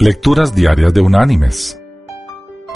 Lecturas Diarias de Unánimes.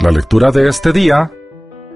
La lectura de este día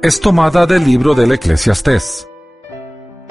es tomada del libro del Eclesiastés.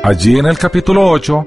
Allí en el capítulo 8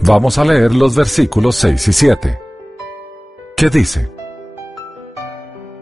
vamos a leer los versículos 6 y 7, que dice,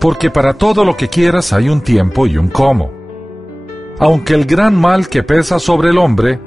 Porque para todo lo que quieras hay un tiempo y un cómo. Aunque el gran mal que pesa sobre el hombre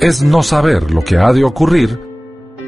es no saber lo que ha de ocurrir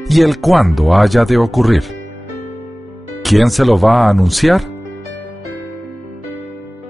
y el cuándo haya de ocurrir. ¿Quién se lo va a anunciar?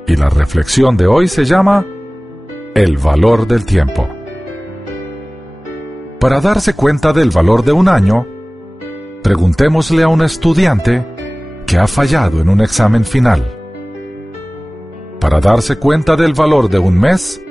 Y la reflexión de hoy se llama El valor del tiempo. Para darse cuenta del valor de un año, preguntémosle a un estudiante que ha fallado en un examen final. Para darse cuenta del valor de un mes,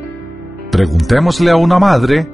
preguntémosle a una madre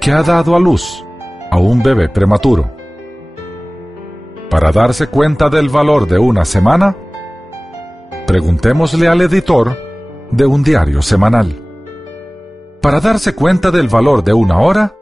que ha dado a luz a un bebé prematuro. Para darse cuenta del valor de una semana, preguntémosle al editor de un diario semanal. Para darse cuenta del valor de una hora,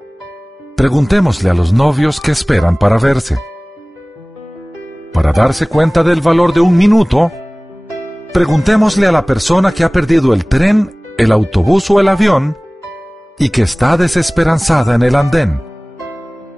preguntémosle a los novios que esperan para verse. Para darse cuenta del valor de un minuto, preguntémosle a la persona que ha perdido el tren, el autobús o el avión y que está desesperanzada en el andén,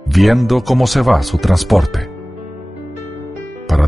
viendo cómo se va su transporte.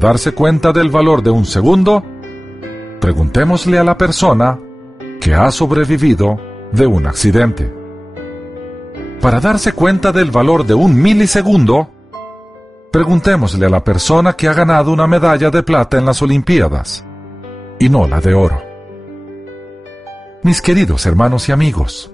Darse cuenta del valor de un segundo, preguntémosle a la persona que ha sobrevivido de un accidente. Para darse cuenta del valor de un milisegundo, preguntémosle a la persona que ha ganado una medalla de plata en las Olimpiadas y no la de oro. Mis queridos hermanos y amigos,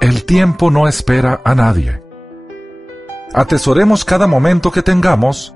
el tiempo no espera a nadie. Atesoremos cada momento que tengamos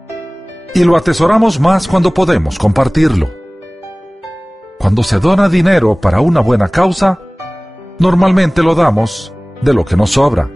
y lo atesoramos más cuando podemos compartirlo. Cuando se dona dinero para una buena causa, normalmente lo damos de lo que nos sobra.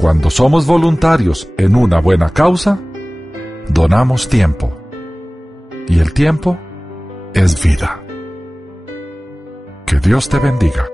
Cuando somos voluntarios en una buena causa, donamos tiempo. Y el tiempo es vida. Que Dios te bendiga.